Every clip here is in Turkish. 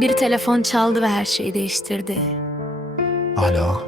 Bir telefon çaldı ve her şeyi değiştirdi. Alo.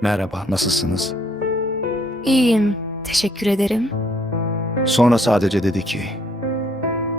Merhaba, nasılsınız? İyiyim, teşekkür ederim. Sonra sadece dedi ki,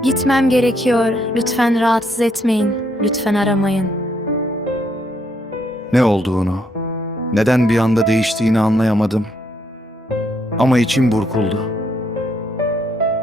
Gitmem gerekiyor. Lütfen rahatsız etmeyin. Lütfen aramayın. ne olduğunu, neden bir anda değiştiğini anlayamadım. Ama içim burkuldu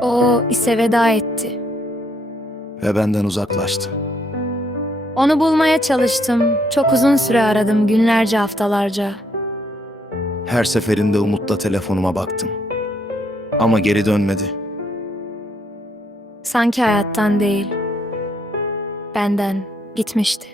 O ise veda etti. ve benden uzaklaştı. Onu bulmaya çalıştım. Çok uzun süre aradım, günlerce, haftalarca. Her seferinde umutla telefonuma baktım. Ama geri dönmedi. Sanki hayattan değil, benden gitmişti.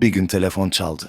Bir gün telefon çaldı.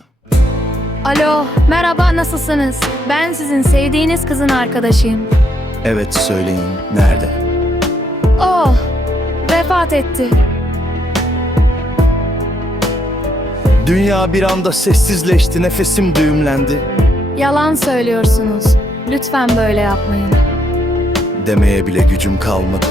Alo, merhaba, nasılsınız? Ben sizin sevdiğiniz kızın arkadaşıyım. Evet söyleyin, nerede? Oh, vefat etti. Dünya bir anda sessizleşti, nefesim düğümlendi. Yalan söylüyorsunuz. Lütfen böyle yapmayın. Demeye bile gücüm kalmadı.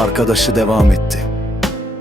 Arkadaşı devam etti.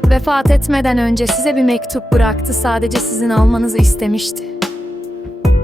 Vefat etmeden önce size bir mektup bıraktı. Sadece sizin almanızı istemişti.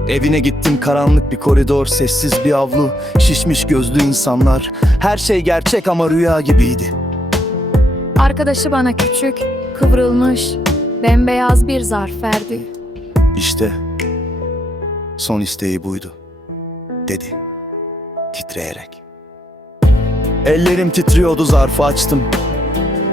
Evine gittim karanlık bir koridor, sessiz bir avlu, şişmiş gözlü insanlar. Her şey gerçek ama rüya gibiydi. Arkadaşı bana küçük, kıvrılmış, bembeyaz bir zarf verdi. İşte son isteği buydu, dedi titreyerek. Ellerim titriyordu zarfı açtım.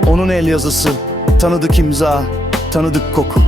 Onun el yazısı, tanıdık imza, tanıdık koku.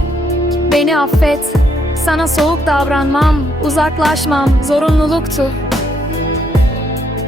Beni affet. Sana soğuk davranmam, uzaklaşmam zorunluluktu.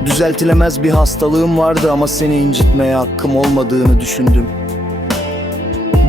Düzeltilemez bir hastalığım vardı ama seni incitmeye hakkım olmadığını düşündüm.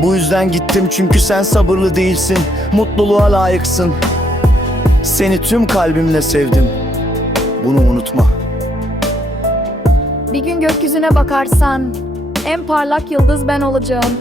Bu yüzden gittim çünkü sen sabırlı değilsin, mutluluğa layıksın. Seni tüm kalbimle sevdim. Bunu unutma. Bir gün gökyüzüne bakarsan en parlak yıldız ben olacağım.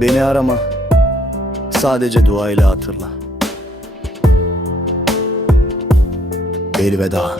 Beni arama. Sadece duayla hatırla. Elveda.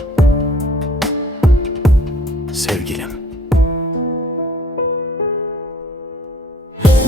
Sevgilim.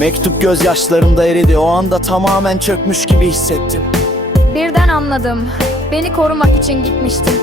Mektup gözyaşlarımda eridi. O anda tamamen çökmüş gibi hissettim. Birden anladım. Beni korumak için gitmiştin.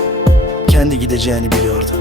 Kendi gideceğini biliyordu.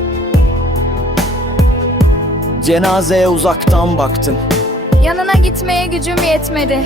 Cenazeye uzaktan baktım. Yanına gitmeye gücüm yetmedi.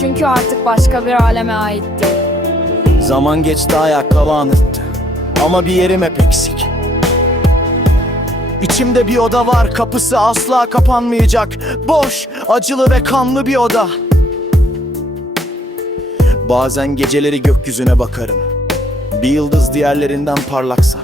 Çünkü artık başka bir aleme aitti. Zaman geçti ayakkabı anıttı. Ama bir yerim hep eksik. İçimde bir oda var kapısı asla kapanmayacak. Boş, acılı ve kanlı bir oda. Bazen geceleri gökyüzüne bakarım. Bir yıldız diğerlerinden parlaksa.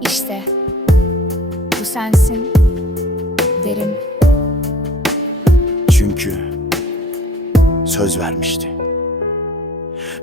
İşte bu sensin derim. Çünkü söz vermişti.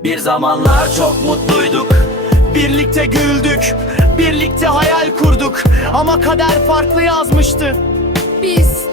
Bir zamanlar çok mutluyduk. Birlikte güldük. Birlikte hayal kurduk. Ama kader farklı yazmıştı. Biz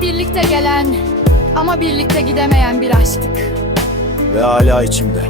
birlikte gelen ama birlikte gidemeyen bir aşktık. Ve hala içimde.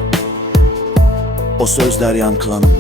O sözler yankılanıyor.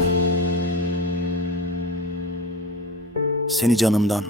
Seni canımdan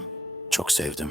çok sevdim.